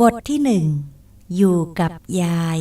บทที่หนึ่ง อยู่กับยาย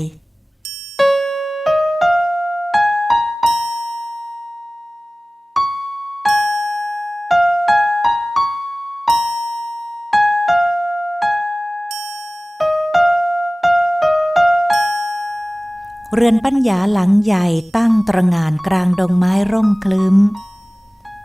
เรือนปัญญาหลังใหญ่ตั้งตรงานกลางดงไม้ร่มคลึ้ม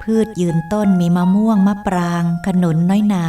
พืชยืนต้นมีมะม่วงมะปราง ขนุนน้อยนา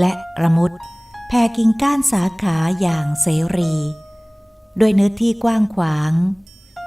และระมุด แผ่กิ่งก้านสาขาอย่างเสรี ด้วยเนื้อที่กว้างขวาง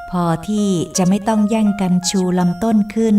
พอที่จะไม่ต้องแย่งกันชูลำต้นขึ้น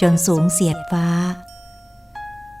จนสูงเสียดฟ้า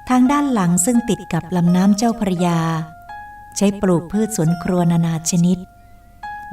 ทางด้านหลังซึ่งติดกับลำน้ำเจ้าพระยา ใช้ปลูกพืชสวนครัวนานาชนิด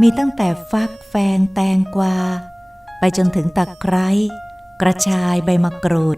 มีตั้งแต่ฟักแฟงแตงกวา ไปจนถึงตะไคร้กระชายใบมะกรูด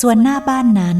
ส่วนหน้าบ้านนั้น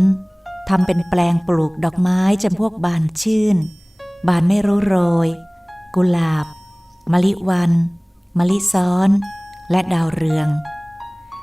ทำเป็นแปลงปลูกดอกไม้จำพวกบานชื่น บานไม่รู้โรย กุหลาบ มะลิวัน มะลิซ้อน และดาวเรือง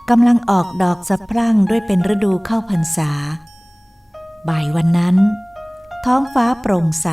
กำลังออกดอกสะพรั่งด้วยเป็นฤดูเข้าพรรษา บ่ายวันนั้น ท้องฟ้าโปร่งใส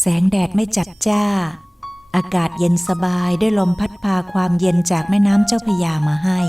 แสงแดดไม่จัดจ้า อากาศเย็นสบายด้วยลมพัดพาความเย็นจากแม่น้ำเจ้าพยามาให้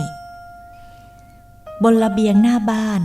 บนระเบียงหน้าบ้าน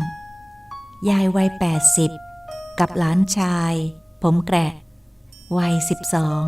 ยายวัยแปดสิบกับหลานชาย ผมแกะวัยสิบสอง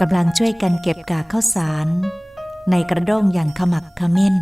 กำลังช่วยกันเก็บกากข้าวสาร ในกระด้งอย่างขมักขม้น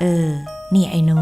เออ นี่ไอ้หนู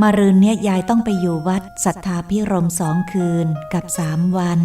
มารืนเนี้ยยายต้องไปอยู่วัดสัทธาพิรมสองคืนกับสามวัน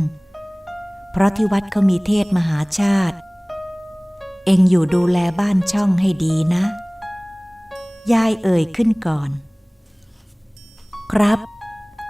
เพราะที่วัดเขามีเทศมหาชาติ เองอยู่ดูแลบ้านช่องให้ดีนะ ยายเอ่ยขึ้นก่อน ครับ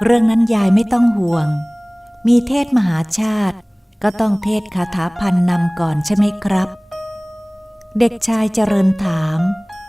เรื่องนั้นยายไม่ต้องห่วง มีเทศมหาชาติ ก็ต้องเทศคาถาพันนำก่อนใช่ไหมครับ เด็กชายเจริญถาม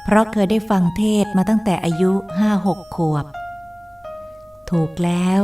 เพราะเคยได้ฟังเทศมาตั้งแต่อายุห้าหกขวบ ถูกแล้ว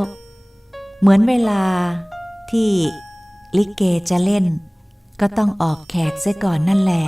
เหมือนเวลาที่ลิเกจะเล่น ก็ต้องออกแขกเสียก่อนนั่นแหละ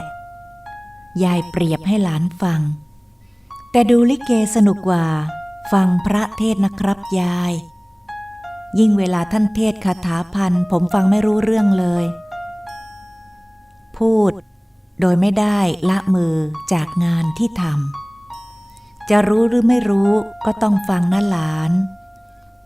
ยายเปรียบให้หลานฟัง แต่ดูลิเกสนุกกว่า ฟังพระเทศนะครับยาย ยิ่งเวลาท่านเทศคาถาพันผมฟังไม่รู้เรื่องเลย พูด โดยไม่ได้ละมือจากงานที่ทำจะรู้หรือไม่รู้ก็ต้องฟังนะหลาน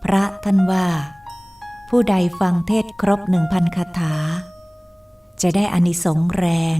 พระท่านว่า ผู้ใดฟังเทศครบหนึ่งพันคาถา จะได้อานิสงส์แรง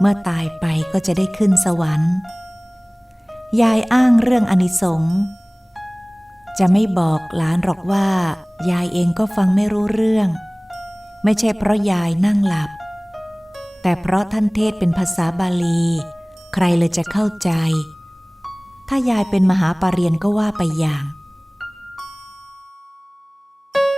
เมื่อตายไปก็จะได้ขึ้นสวรรค์ยายอ้างเรื่องอานิสงส์ จะไม่บอกหลานหรอกว่า ยายเองก็ฟังไม่รู้เรื่อง ไม่ใช่เพราะยายนั่งหลับ แต่เพราะท่านเทศเป็นภาษาบาลี ใครเลยจะเข้าใจ ถ้ายายเป็นมหาปรริญญาก็ว่าไปอย่าง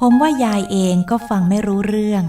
ผมว่ายายเองก็ฟังไม่รู้เรื่อง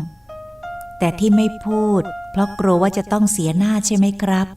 แต่ที่ไม่พูด เพราะกลัวว่าจะต้องเสียหน้าใช่ไหมครับ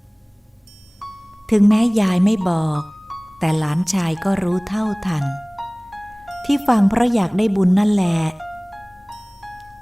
ถึงแม้ยายไม่บอก แต่หลานชายก็รู้เท่าทัน ที่ฟังเพราะอยากได้บุญนั่นแหละ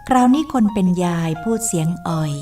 คราวนี้คนเป็นยายพูดเสียงอ่อย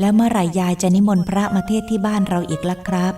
แล้วเมื่อไหร่ยายจะนิมนต์พระมาเทศที่บ้านเราอีกล่ะครับ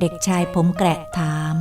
เด็กชายผมแกระถาม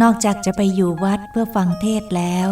นอกจากจะไปอยู่วัดเพื่อฟังเทศแล้ว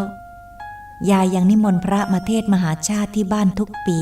ยายยังนิมนต์พระมาเทศมหาชาติที่บ้านทุกปี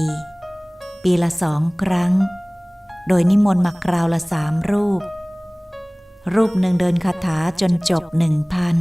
ปีละสองครั้ง โดยนิมนต์มากราวละสามรูป รูปหนึ่งเดินคาถาจนจบหนึ่งพัน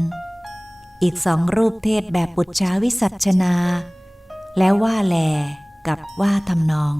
อีกสองรูปเทศแบบปุจฉาวิสัชนา แล้วว่าแลกับว่าทำนอง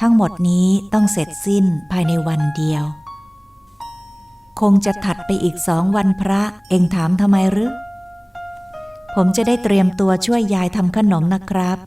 ทั้งหมดนี้ต้องเสร็จสิ้นภายในวันเดียว คงจะถัดไปอีกสองวันพระเองถามทำไมหรือ ผมจะได้เตรียมตัวช่วยยายทำขนมนะครับ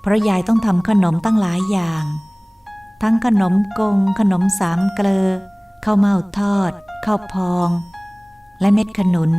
เพราะยายต้องทำขนมตั้งหลายอย่าง ทั้งขนมกง ขนมสามเกลอข้าวเม่าทอดข้าวพอง และเม็ดขนุน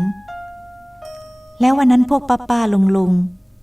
แล้ววันนั้นพวกป้าป้าลุงลุง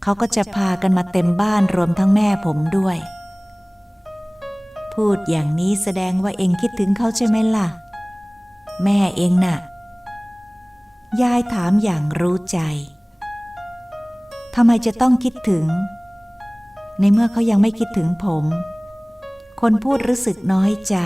เขาก็จะพากันมาเต็มบ้านรวมทั้งแม่ผมด้วย พูดอย่างนี้แสดงว่าเองคิดถึงเขาใช่ไหมล่ะ แม่เองน่ะ ยายถามอย่างรู้ใจ ทำไมจะต้องคิดถึง ในเมื่อเขายังไม่คิดถึงผม คนพูดรู้สึกน้อยใจ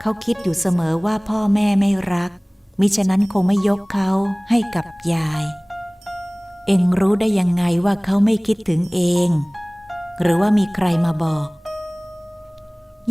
เขาคิดอยู่เสมอว่าพ่อแม่ไม่รัก มิฉะนั้นคงไม่ยกเขาให้กับยาย เองรู้ได้ยังไงว่าเขาไม่คิดถึงเอง หรือว่ามีใครมาบอก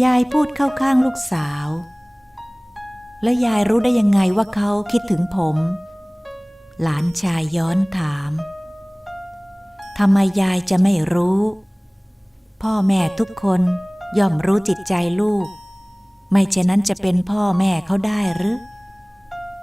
ยายพูดเข้าข้างลูกสาว แล้วยายรู้ได้ยังไงว่าเขาคิดถึงผม หลานชายย้อนถามทำไมยายจะไม่รู้ พ่อแม่ทุกคนย่อมรู้จิตใจลูก ไม่เช่นนั้นจะเป็นพ่อแม่เขาได้หรือ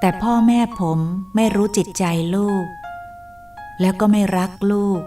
แต่พ่อแม่ผมไม่รู้จิตใจลูก แล้วก็ไม่รักลูก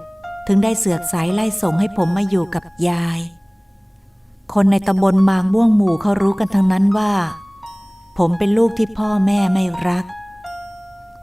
ถึงได้เสือกสายไล่ส่งให้ผมมาอยู่กับยาย คนในตำบลบางม่วงหมู่เขารู้กันทั้งนั้นว่า ผมเป็นลูกที่พ่อแม่ไม่รัก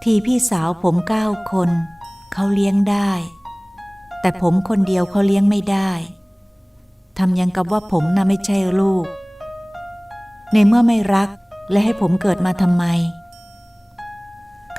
ทีพี่สาวผมเก้าคน เขาเลี้ยงได้ แต่ผมคนเดียวเขาเลี้ยงไม่ได้ทำยังกับว่าผมน่ะไม่ใช่ลูก ในเมื่อไม่รักและให้ผมเกิดมาทำไม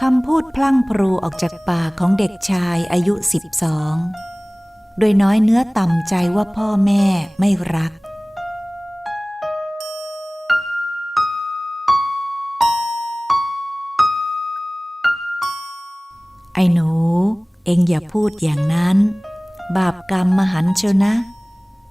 คำพูดพลั่งพรูออกจากปากของเด็กชายอายุสิบสอง โดยน้อยเนื้อต่ำใจว่าพ่อแม่ไม่รัก อ้หนู เอ็งอย่าพูดอย่างนั้น บาปกรรมมหันเชียวนะ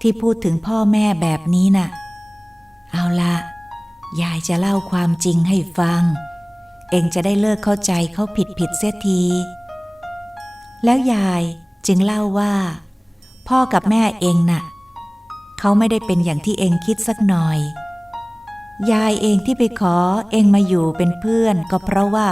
ที่พูดถึงพ่อแม่แบบนี้น่ะ เอาละยายจะเล่าความจริงให้ฟัง เองจะได้เลิกเข้าใจเขาผิดผิดเสียที แล้วยายจึงเล่าว่า พ่อกับแม่เองน่ะเขาไม่ได้เป็นอย่างที่เองคิดสักหน่อย ยายเองที่ไปขอเองมาอยู่เป็นเพื่อนก็เพราะว่า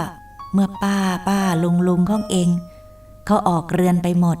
เมื่อป้าป้าลุงลุงของเอง เขาออกเรือนไปหมด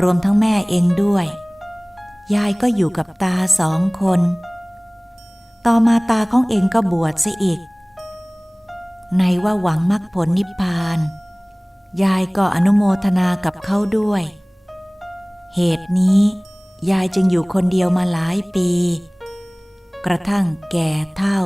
รวมทั้งแม่เองด้วย ยายก็อยู่กับตาสองคน ต่อมาตาของเองก็บวชซะอีก ในว่าหวังมรรคผลนิพพาน ยายก็อนุโมทนากับเขาด้วย เหตุนี้ ยายจึงอยู่คนเดียวมาหลายปี กระทั่งแก่เท่า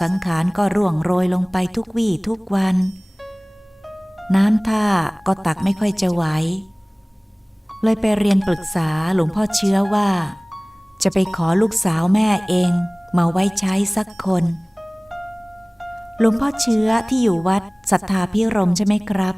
สังขารก็ร่วงโรยลงไปทุกวี่ทุกวัน น้ำท่าก็ตักไม่ค่อยจะไหว เลยไปเรียนปรึกษาหลวงพ่อเชื้อว่า จะไปขอลูกสาวแม่เองมาไว้ใช้สักคน หลวงพ่อเชื้อที่อยู่วัดศรัทธาพิรมใช่ไหมครับ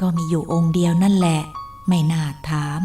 ก็มีอยู่องค์เดียวนั่นแหละ ไม่น่าถาม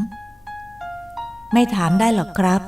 ไม่ถามได้หรอกครับ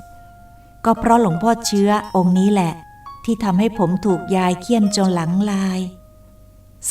ก็เพราะหลวงพ่อเชื้อองค์นี้แหละ ที่ทำให้ผมถูกยายเคี่ยนจนหลังลาย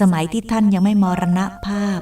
สมัยที่ท่านยังไม่มรณภาพ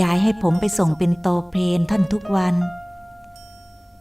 ยายให้ผมไปส่งเป็นโตเพลนท่านทุกวัน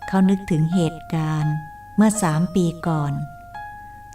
เขานึกถึงเหตุการณ์เมื่อสามปีก่อน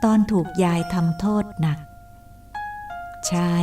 ตอนถูกยายทำโทษหนัก ใช่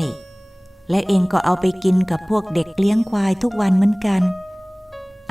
และเองก็เอาไปกินกับพวกเด็กเลี้ยงควายทุกวันเหมือนกัน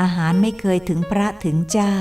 อาหารไม่เคยถึงพระถึงเจ้า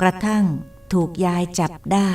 กระทั่งถูกยายจับได้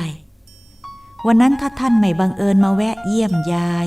วันนั้นถ้าท่านไม่บังเอิญมาแวะเยี่ยมยาย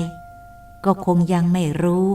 ก็คงยังไม่รู้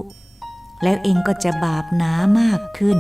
แล้วเองก็จะบาปหนามากขึ้น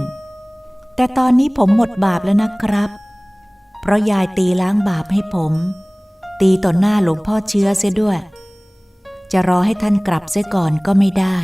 แต่ตอนนี้ผมหมดบาปแล้วนะครับ เพราะยายตีล้างบาปให้ผม ตีต่อหน้าหลวงพ่อเชื้อเสียด้วย จะรอให้ท่านกลับเสียก่อนก็ไม่ได้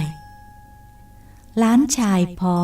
ล้านชายพอ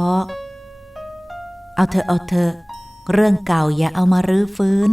เอาเถอะเอาเถอะเรื่องเก่าอย่าเอามารื้อฟื้น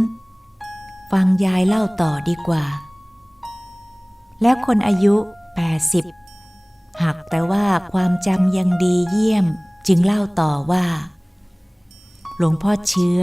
ฟังยายเล่าต่อดีกว่า แล้วคนอายุ 80 หากแต่ว่าความจำยังดีเยี่ยมจึงเล่าต่อว่า หลวงพ่อเชื้อ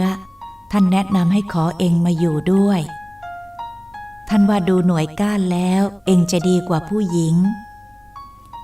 ท่านแนะนำให้ขอเองมาอยู่ด้วย ท่านว่าดูหน่วยก้านแล้วเองจะดีกว่าผู้หญิง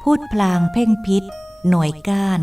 พูดพลางเพ่งพิษ หน่วยก้าน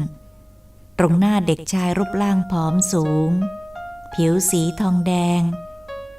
ตรงหน้าเด็กชายรูปร่างผอมสูง ผิวสีทองแดง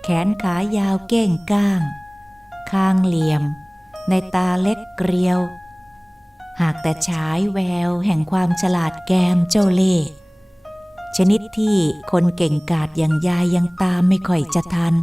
แขนขายาวเก้งก้าง คางเหลี่ยม ในตาเล็กเกลียว หากแต่ฉายแววแห่งความฉลาดแกมเจ้าเล่ชนิดที่คนเก่งกาจอย่างยายยังตามไม่ค่อยจะทัน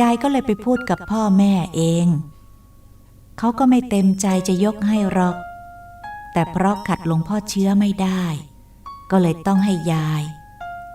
ยายก็เลยไปพูดกับพ่อแม่เอง เขาก็ไม่เต็มใจจะยกให้หรอก แต่เพราะขัดหลวงพ่อเชื้อไม่ได้ ก็เลยต้องให้ยาย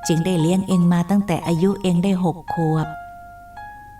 จึงได้เลี้ยงเองมาตั้งแต่อายุเองได้หกขวบ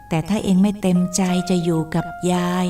แต่ถ้าเองไม่เต็มใจจะอยู่กับยาย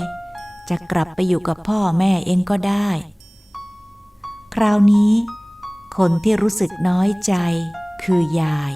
จะกลับไปอยู่กับพ่อแม่เองก็ได้ คราวนี้ คนที่รู้สึกน้อยใจคือยาย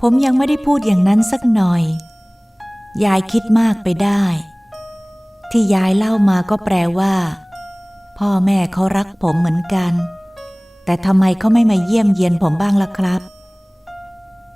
ผมยังไม่ได้พูดอย่างนั้นสักหน่อย ยายคิดมากไปได้ ที่ยายเล่ามาก็แปลว่า พ่อแม่เขารักผมเหมือนกัน แต่ทำไมเขาไม่มาเยี่ยมเยียนผมบ้างล่ะครับ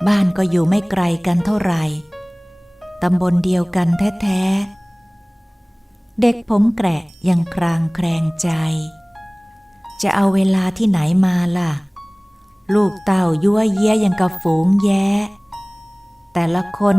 บ้านก็อยู่ไม่ไกลกันเท่าไหร่ตำบลเดียวกันแท้ๆ เด็กผมแกระยังครางแครงใจ จะเอาเวลาที่ไหนมาล่ะ ลูกเต่ายั่วเยี้ยยังกับฝูงแย้ แต่ละคน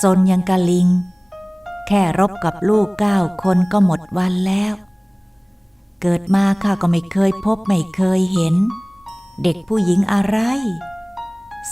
ซนยังกะลิง แค่รบกับลูกเก้าคนก็หมดวันแล้ว เกิดมาข้าก็ไม่เคยพบไม่เคยเห็น เด็กผู้หญิงอะไร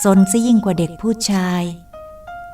ซนซะยิ่งกว่าเด็กผู้ชาย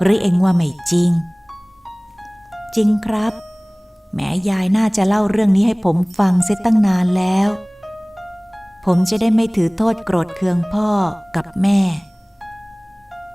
หรือเองว่าไม่จริง จริงครับ แม่ยายน่าจะเล่าเรื่องนี้ให้ผมฟังเสียตั้งนานแล้ว ผมจะได้ไม่ถือโทษโกรธเคืองพ่อกับแม่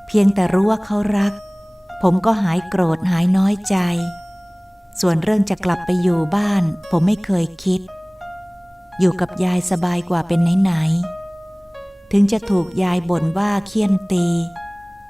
เพียงแต่รู้ว่าเขารักผมก็หายโกรธหายน้อยใจ ส่วนเรื่องจะกลับไปอยู่บ้าน ผมไม่เคยคิด อยู่กับยายสบายกว่าเป็นไหนๆถึงจะถูกยายบ่นว่าเคี่ยนตี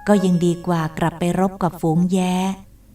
ก็ยังดีกว่ากลับไปรบกับฝูงแย้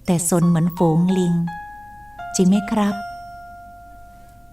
แต่สนเหมือนฝูงลิง จริงไหมครับ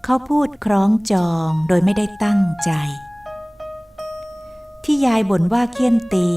เขาพูดคล้องจองโดยไม่ได้ตั้งใจ ที่ยายบ่นว่าเคี่ยนตี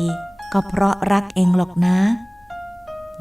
ก็เพราะรักเองหรอกนะ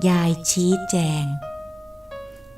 ยายชี้แจง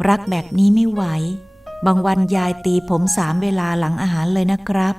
รักแบบนี้ไม่ไหว บางวันยายตีผมสามเวลาหลังอาหารเลยนะครับ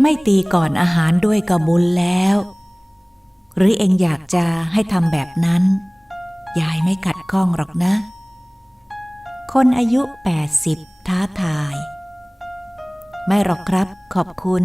ไม่ตีก่อนอาหารด้วยกระบุญแล้ว หรือเองอยากจะให้ทำแบบนั้น ยายไม่ขัดข้องหรอกนะ คนอายุ 80 ท้าทาย ไม่หรอกครับขอบคุณ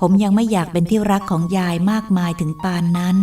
ผมยังไม่อยากเป็นที่รักของยายมากมายถึงปานนั้น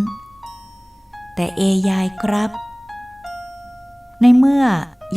แต่เอยายครับ ในเมื่อ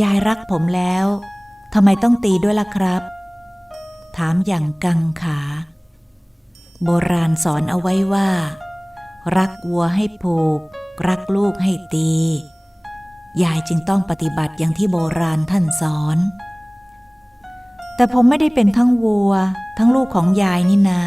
ยายรักผมแล้วทำไมต้องตีด้วยล่ะครับ ถามอย่างกังขา โบราณสอนเอาไว้ว่า รักวัวให้ผูก รักลูกให้ตี ยายจึงต้องปฏิบัติอย่างที่โบราณท่านสอน แต่ผมไม่ได้เป็นทั้งวัว ทั้งลูกของยายนี่นา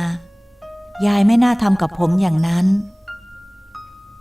ยายไม่น่าทำกับผมอย่างนั้น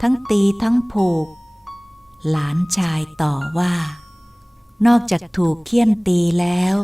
ทั้งตีทั้งผูก หลานชายต่อว่า นอกจากถูกเคี่ยนตีแล้ว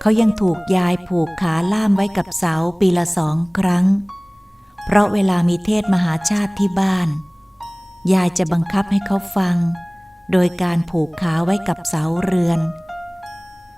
เขายังถูกยายผูกขาล่ามไว้กับเสาปีละสองครั้ง เพราะเวลามีเทศมหาชาติที่บ้าน ยายจะบังคับให้เขาฟัง โดยการผูกขาไว้กับเสาเรือน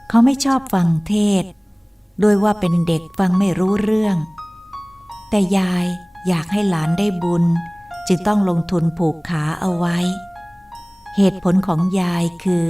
เขาไม่ชอบฟังเทศโดยว่าเป็นเด็กฟังไม่รู้เรื่อง แต่ยายอยากให้หลานได้บุญ จึงต้องลงทุนผูกขาเอาไว้ เหตุผลของยายคือ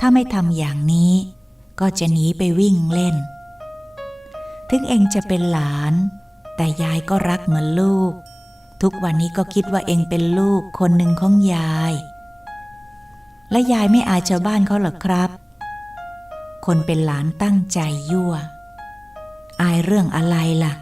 ถ้าไม่ทำอย่างนี้ ก็จะหนีไปวิ่งเล่น ถึงเองจะเป็นหลาน แต่ยายก็รักเหมือนลูก ทุกวันนี้ก็คิดว่าเองเป็นลูกคนหนึ่งของยาย และยายไม่อายชาวบ้านเขาหรอกครับ คนเป็นหลานตั้งใจยั่ว อายเรื่องอะไรล่ะ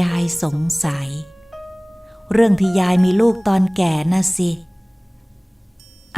ยายสงสัย เรื่องที่ยายมีลูกตอนแก่น่ะสิ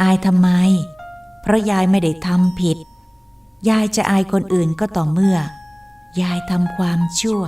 อายทำไม เพราะยายไม่ได้ทำผิด ยายจะอายคนอื่นก็ต่อเมื่อ ยายทำความชั่ว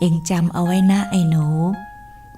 เองจำเอาไว้นะไอ้หนู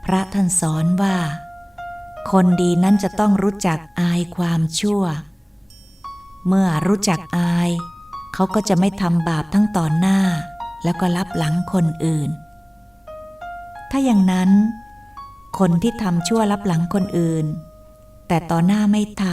พระท่านสอนว่า คนดีนั้นจะต้องรู้จักอายความชั่ว เมื่อรู้จักอาย เขาก็จะไม่ทำบาปทั้งต่อหน้า แล้วก็รับหลังคนอื่น ถ้าอย่างนั้น คนที่ทำชั่วรับหลังคนอื่น แต่ต่อหน้าไม่ท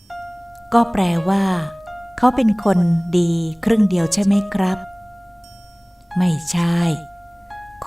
ำก็แปลว่า เขาเป็นคนดีครึ่งเดียวใช่ไหมครับ ไม่ใช่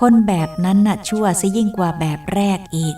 คนแบบนั้นน่ะชั่วซะยิ่งกว่าแบบแรกอีก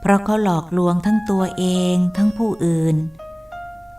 เพราะเขาหลอกลวงทั้งตัวเองทั้งผู้อื่น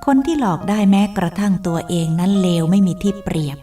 คนที่หลอกได้แม้กระทั่งตัวเองนั้นเลวไม่มีที่เปรียบ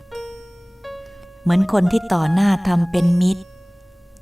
เหมือนคนที่ต่อหน้าทำเป็นมิตร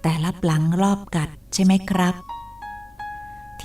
แต่รับหลังรอบกัดใช่ไหมครับ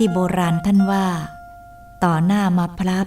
ที่โบราณท่านว่า ต่อหน้ามาพลับ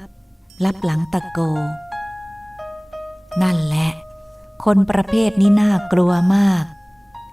รับหลังตะโก นั่นแหละ คนประเภทนี้น่ากลัวมาก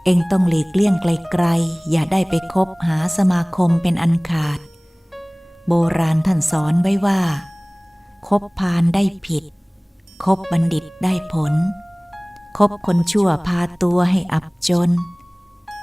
เองต้องหลีกเลี่ยงไกลๆ อย่าได้ไปคบหาสมาคมเป็นอันขาด โบราณท่านสอนไว้ว่า คบพานได้ผิด คบบัณฑิตได้ผล คบคนชั่วพาตัวให้อับจน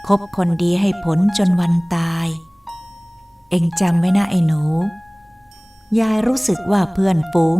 คบคนดีให้ผลจนวันตาย เองจำไว้นะไอ้หนู ยายรู้สึกว่าเพื่อนฝูง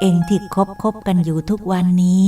เองที่คบคบกันอยู่ทุกวันนี้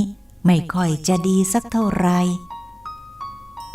ไม่ค่อยจะดีสักเท่าไหร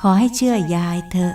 ขอให้เชื่อยายเถอะ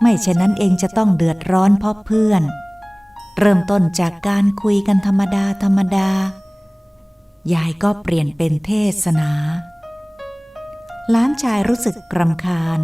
ไม่เช่นนั้นเองจะต้องเดือดร้อนเพราะเพื่อน เริ่มต้นจากการคุยกันธรรมดาธรรมดายายก็เปลี่ยนเป็นเทศนาล้านชายรู้สึกกรำคาญ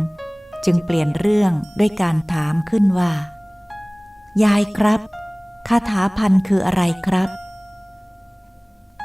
จึงเปลี่ยนเรื่องด้วยการถามขึ้นว่า ยายครับคาถาพันคืออะไรครับ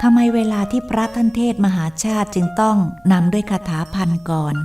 ทำไมเวลาที่พระท่านเทศมหาชาติจึงต้องนำด้วยคาถาพันก่อน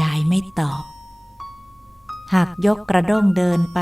ยายไม่ตอบ หากยกกระด้งเดินไป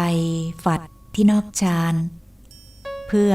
ฝัดที่นอกชานเพื่อ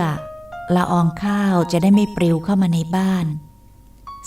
ละอองข้าวจะได้ไม่ปลิวเข้ามาในบ้าน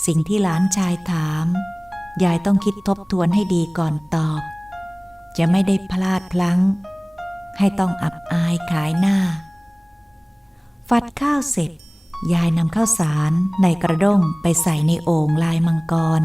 สิ่งที่หลานชายถาม ยายต้องคิดทบทวนให้ดีก่อนตอบ จะไม่ได้พลาดพลั้ง ให้ต้องอับอายขายหน้าฝัดข้าวเสร็จ ยายนำข้าวสารในกระด้งไปใส่ในโอ่งลายมังกร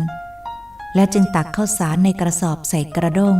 แล้วจึงตักข้าวสารในกระสอบใส่กระด้ง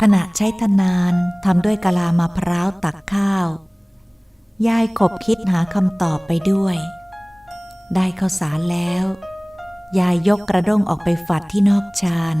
ขณะใช้ทนานทำด้วยกะลามะพร้าวตักข้าว ยายขบคิดหาคำตอบไปด้วย ได้ข้าวสารแล้ว ยายยกกระด้งออกไปฝัดที่นอกชาน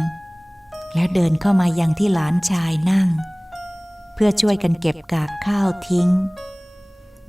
แล้วเดินเข้ามายังที่หลานชายนั่ง เพื่อช่วยกันเก็บกากข้าวทิ้ง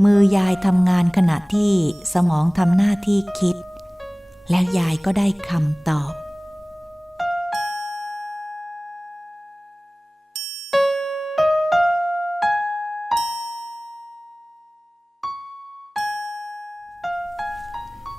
มือยายทำงานขณะที่สมองทำหน้าที่คิด แล้วยายก็ได้คำตอบ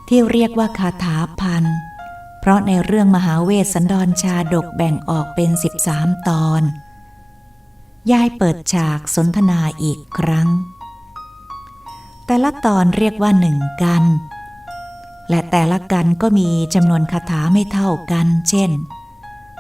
ที่เรียกว่าคาถาพัน เพราะในเรื่องมหาเวสสันดรชาดกแบ่งออกเป็น 13 ตอน ยายเปิดฉากสนทนาอีกครั้ง แต่ละตอนเรียกว่าหนึ่งกัน และแต่ละกันก็มีจำนวนคาถาไม่เท่ากัน เช่น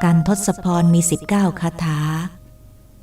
กันทศพรมี 19 คาถา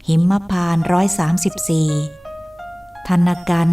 หิมพานร้อยสามสิบสี่ธนกัน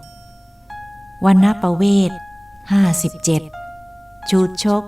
209วันนประเวท57ชูชก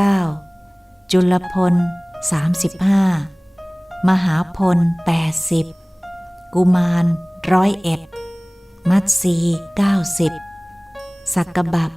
79จุลพล 35 มหาพล 80 กุมารร้อยเอ็ดมัตสี90 สักกบับ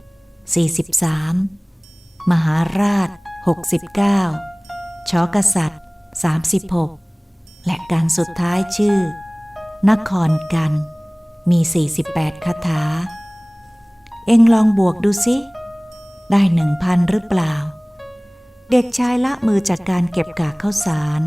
43 มหาราช 69 ชอกษัตริย์ 36 และการสุดท้ายชื่อ นครกัน มี 48 คาถา เอ็งลองบวกดูสิ ได้หนึ่งพันหรือเปล่า เด็กชายละมือจากการเก็บกากข้าวสาร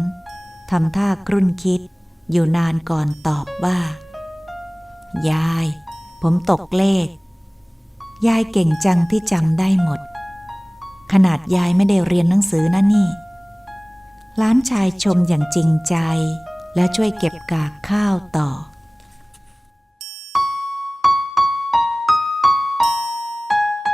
ทำท่าครุ่นคิด อยู่นานก่อนตอบว่า ยาย ผมตกเลข ยายเก่งจังที่จำได้หมด ขนาดยายไม่ได้เรียนหนังสือนะนี่ล้านชายชมอย่างจริงใจ และช่วยเก็บกากข้าวต่อ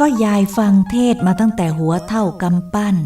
ก็ยายฟังเทศมาตั้งแต่หัวเท่ากำปั้น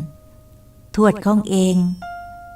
ทวดของเอง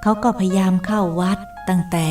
เขาก็พยายามเข้าวัดตั้งแต่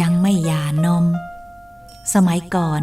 ยังไม่หย่านม สมัยก่อน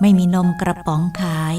ไม่มีนมกระป๋องขาย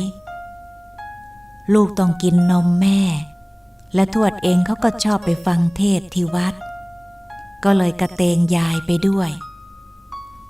ลูกต้องกินนมแม่ และทวดเองเขาก็ชอบไปฟังเทศที่วัด ก็เลยกระเตงยายไปด้วย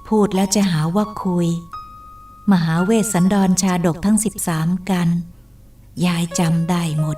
พูดแล้วจะหาว่าคุย มหาเวสสันดรชาดกทั้ง13กัน ยายจำได้หมด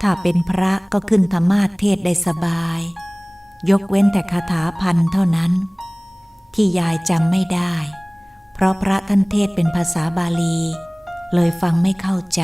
ถ้าเป็นพระก็ขึ้นธรรมาเทศได้สบาย ยกเว้นแต่คาถาพันเท่านั้น ที่ยายจำไม่ได้ เพราะพระท่านเทศเป็นภาษาบาลี เลยฟังไม่เข้าใจ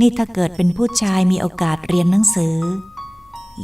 นี่ถ้าเกิดเป็นผู้ชายมีโอกาสเรียนหนังสือ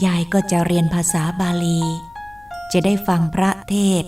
ยายก็จะเรียนภาษาบาลี จะได้ฟังพระเทศ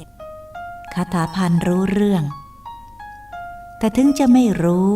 คาถาพันรู้เรื่อง แต่ถึงจะไม่รู้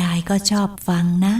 ยายก็ชอบฟังนะ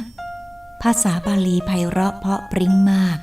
ภาษาบาลีไพเราะเพาะปริ้งมาก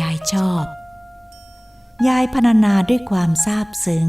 ยายชอบ ยายพรรณนาด้วยความซาบซึ้ง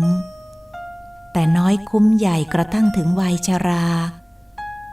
แต่น้อยคุ้มใหญ่กระทั่งถึงวัยชรา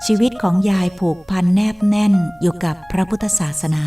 ชีวิตของยายผูกพันแนบแน่นอยู่กับพระพุทธศาสนา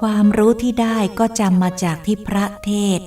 ความรู้ที่ได้ก็จำมาจากที่พระเทศ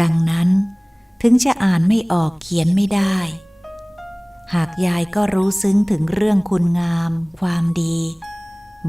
ดังนั้นถึงจะอ่านไม่ออกเขียนไม่ได้ หากยายก็รู้ซึ้งถึงเรื่องคุณงาม ความดี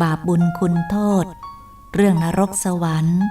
บาปบุญคุณโทษ เรื่องนรกสวรรค์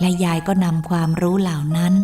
และยายก็นำความรู้เหล่านั้น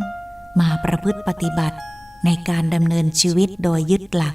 มาประพฤติปฏิบัติในการดำเนินชีวิตโดยยึดหลัก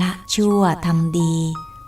ละชั่วทำดี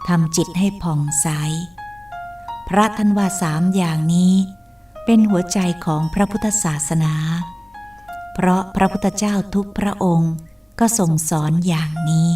ทำจิตให้ผ่องใส พระท่านว่าสามอย่างนี้ เป็นหัวใจของพระพุทธศาสนา เพราะพระพุทธเจ้าทุกพระองค์ ก็ทรงสอนอย่างนี้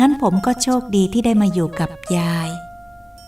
งั้นผมก็โชคดีที่ได้มาอยู่กับยาย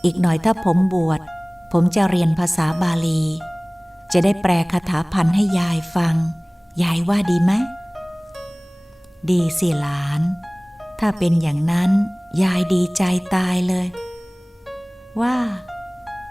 อีกหน่อยถ้าผมบวช ผมจะเรียนภาษาบาลี จะได้แปลคาถาพันให้ยายฟัง ยายว่าดีไหม ดีสิหลาน ถ้าเป็นอย่างนั้นยายดีใจตายเลย ว่า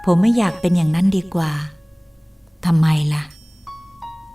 ผมไม่อยากเป็นอย่างนั้นดีกว่าทำไมล่ะ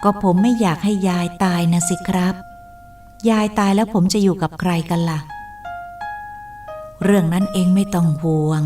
ก็ผมไม่อยากให้ยายตายนะสิครับ ยายตายแล้วผมจะอยู่กับใครกันล่ะ เรื่องนั้นเองไม่ต้องห่วง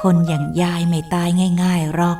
คนอย่างยายไม่ตายง่าย ๆหรอก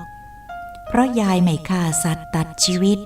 เพราะยายไม่ฆ่าสัตว์ตัดชีวิต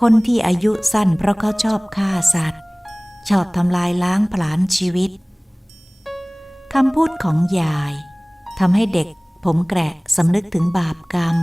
คนที่อายุสั้นเพราะเขาชอบฆ่าสัตว์ ชอบทำลายล้างผลาญชีวิตคำพูดของยายทำให้เด็กผมแกะสำนึกถึงบาปกรรม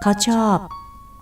เขาชอบ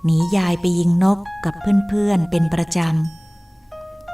หนียายไปยิงนกกับเพื่อนๆเป็นประจำ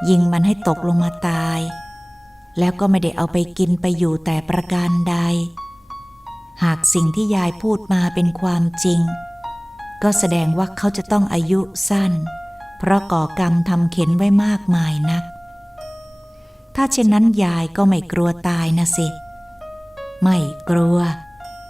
ยิงมันให้ตกลงมาตาย แล้วก็ไม่ได้เอาไปกินไปอยู่แต่ประการใด หากสิ่งที่ยายพูดมาเป็นความจริง ก็แสดงว่าเขาจะต้องอายุสั้น เพราะก่อกรรมทำเข็นไว้มากมายนัก ถ้าเช่นนั้นยายก็ไม่กลัวตายนะสิ ไม่กลัว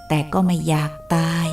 แต่ก็ไม่อยากตาย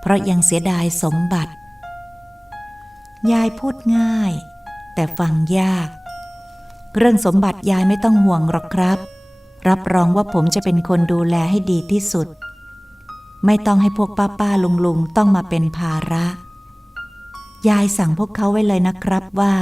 เพราะยังเสียดายสมบัติยายพูดง่าย แต่ฟังยาก เรื่องสมบัติยายไม่ต้องห่วงหรอกครับ รับรองว่าผมจะเป็นคนดูแลให้ดีที่สุด ไม่ต้องให้พวกป้าป้าลุงลุงต้องมาเป็นภาระ ยายสั่งพวกเขาไว้เลยนะครับว่า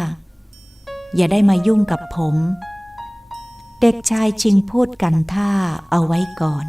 อย่าได้มายุ่งกับผม เด็กชายชิงพูดกันท่าเอาไว้ก่อน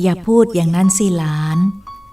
อย่าพูดอย่างนั้นสิหลาน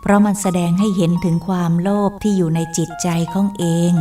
เพราะมันแสดงให้เห็นถึงความโลภที่อยู่ในจิตใจของเอง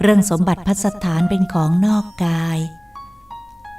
เรื่องสมบัติพัสถานเป็นของนอกกาย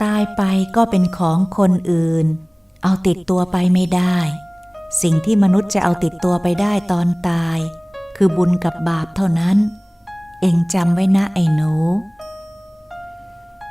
ตายไปก็เป็นของคนอื่น เอาติดตัวไปไม่ได้ สิ่งที่มนุษย์จะเอาติดตัวไปได้ตอนตาย คือบุญกับบาปเท่านั้น เองจำไว้นะไอ้หนู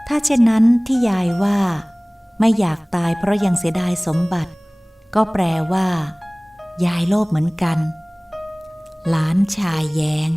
ถ้าเช่นนั้นที่ยายว่า ไม่อยากตายเพราะยังเสียดายสมบัติ ก็แปลว่า ยายโลภเหมือนกัน หลานชายแยง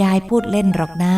ยายพูดเล่นหรอกนะ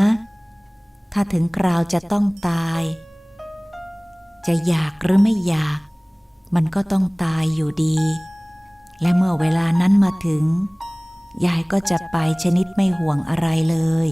ถ้าถึงคราวจะต้องตาย จะอยากหรือไม่อยาก มันก็ต้องตายอยู่ดี และเมื่อเวลานั้นมาถึง ยายก็จะไปชนิดไม่ห่วงอะไรเลย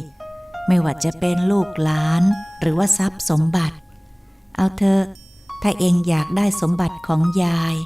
ไม่ว่าจะเป็นลูกหลานหรือว่าทรัพย์สมบัติ เอาเถอะ ถ้าเองอยากได้สมบัติของยาย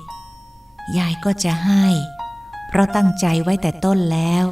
ยายก็จะให้ เพราะตั้งใจไว้แต่ต้นแล้ว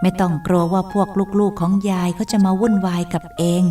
ไม่ต้องกลัวว่าพวกลูกๆของยายเขาจะมาวุ่นวายกับเอง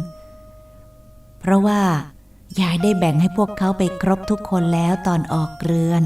เพราะว่ายายได้แบ่งให้พวกเขาไปครบทุกคนแล้วตอนออกเรือน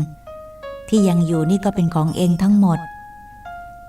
ที่ยังอยู่นี่ก็เป็นของเองทั้งหมด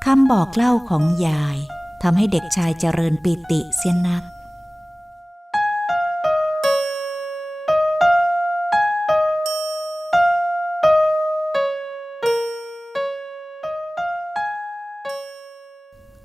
คำบอกเล่าของยายทำให้เด็กชายเจริญปีติเสียนัก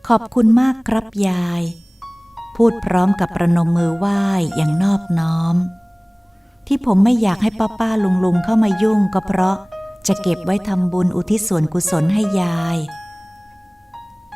ขอบคุณมากครับยาย พูดพร้อมกับประนมมือไหว้อย่างนอบน้อม ที่ผมไม่อยากให้ป้าป้าลุงลุงเข้ามายุ่งก็เพราะจะเก็บไว้ทำบุญอุทิศส่วนกุศลให้ยาย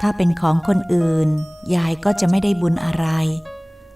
ถ้าเป็นของคนอื่น ยายก็จะไม่ได้บุญอะไร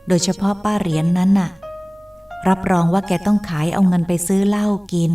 โดยเฉพาะป้าเหรียญนนั้นน่ะ รับรองว่าแกต้องขายเอาเงินไปซื้อเหล้ากิน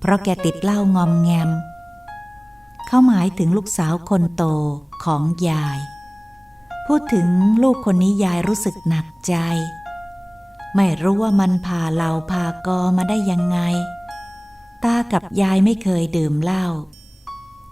เพราะแกติดเหล้างอมแงม เขาหมายถึงลูกสาวคนโต ของยาย พูดถึงลูกคนนี้ยายรู้สึกหนักใจ ไม่รู้ว่ามันพาเราพากอมาได้ยังไง ตากับยายไม่เคยดื่มเหล้า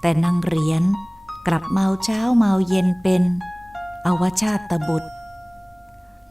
แต่นางเหรียญกลับเมาเช้าเมาเย็นเป็น อวชาตบุตร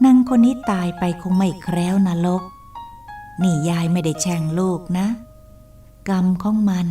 นางคนนี้ตายไปคงไม่แคล้วนรก นี่ยายไม่ได้แช่งลูกนะ กรรมของมัน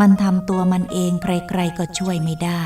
มันทำตัวมันเองใครๆก็ช่วยไม่ได้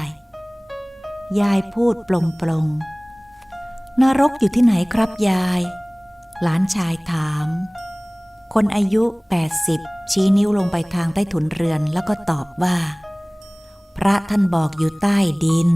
ยายพูดปลงปลงๆนรกอยู่ที่ไหนครับยาย หลานชายถาม คนอายุ 80 ชี้นิ้วลงไปทางใต้ถุนเรือนแล้วก็ตอบว่า พระท่านบอกอยู่ใต้ดิน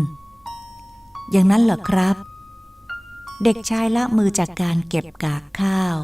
อย่างนั้นเหรอครับ เด็กชายละมือจากการเก็บกากข้าว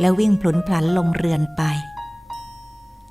แล้ววิ่งพลุนพลันลงเรือนไป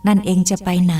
นั่นเองจะไปไหน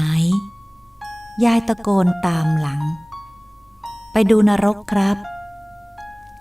ยายตะโกนตามหลัง ไปดูนรกครับ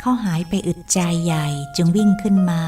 เขาหายไปอึดใจใหญ่จึงวิ่งขึ้นมา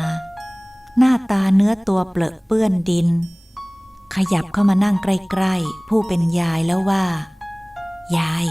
หน้าตาเนื้อตัวเปลอะเปื้อนดิน ขยับเข้ามานั่งใกล้ๆ ผู้เป็นยายแล้วว่า ยาย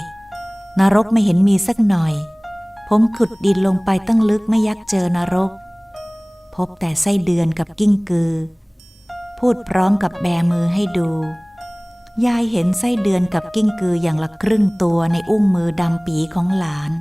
นรกไม่เห็นมีสักหน่อย ผมขุดดินลงไปตั้งลึกไม่ยักเจอนรก พบแต่ไส้เดือนกับกิ้งกือ พูดพร้อมกับแบมือให้ดู ยายเห็นไส้เดือนกับกิ้งกืออย่างละครึ่งตัวในอุ้งมือดำปีของหลาน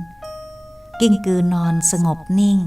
กิ้งกือนอนสงบนิ่ง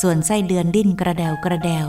ส่วนไส้เดือนดิ้นกระเดวกระเดว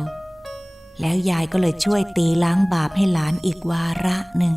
แล้วยายก็เลยช่วยตีล้างบาปให้หลานอีกวาระหนึ่ง